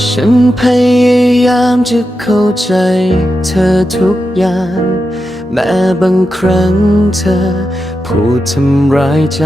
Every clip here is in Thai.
ฉันพยายามจะเข้าใจเธอทุกอย่าง แม้บางครั้งเธอพูดทำร้ายใจ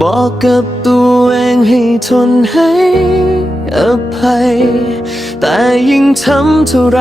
บอกกับตัวเองให้ทนให้อภัย แต่ยิ่งทำเท่าไร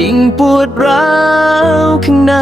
ยิ่งปวดร้าวข้างใน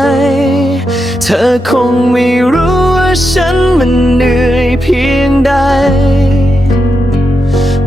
เธอคงไม่รู้ ว่าฉันมันเหนื่อยเพียงใด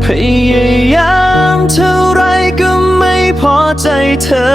พยายามเท่าไรก็ไม่พอใจเธอ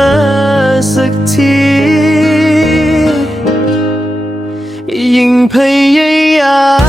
สักที ยิ่งพยายาม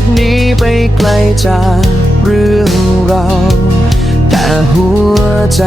กนี้ไปไกลจากเรื่องเรา แต่หัวใจ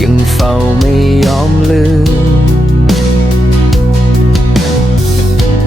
ยังเฝ้าไม่ยอมลืม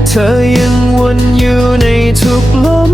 เธอยังวนอยู่ในทุกลม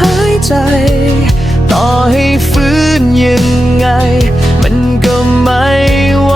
หายใจ ต่อให้ฟื้นยังไง มันก็ไม่ไหว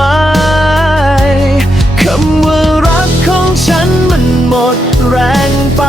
คำว่ารักของฉันมันหมดแรงไป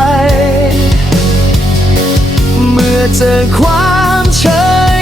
เมื่อเจอความเฉ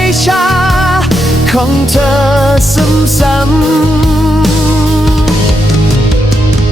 ยชา ของเธอซ้ำ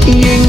ๆยิ่ง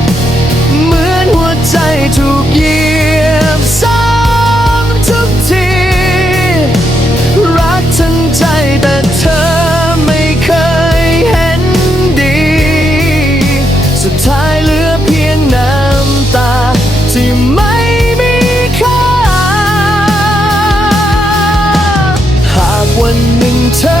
ถึงเธอ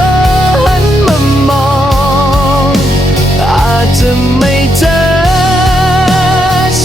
หันมามอง อาจจะไม่เจอ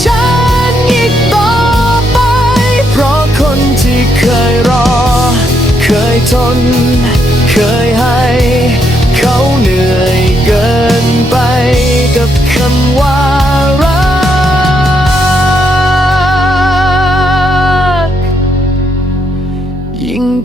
ฉันอีกต่อไป เพราะคนที่เคยรอ เคยทน เคยให้ เขาเหนื่อยเกินไปกับคำว่า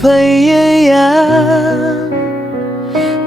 พยายาม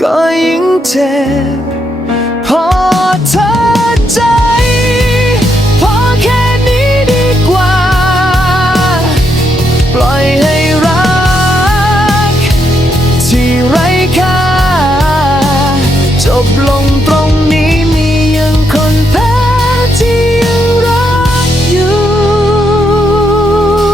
ก็ยิ่งเจ็บพอเธอ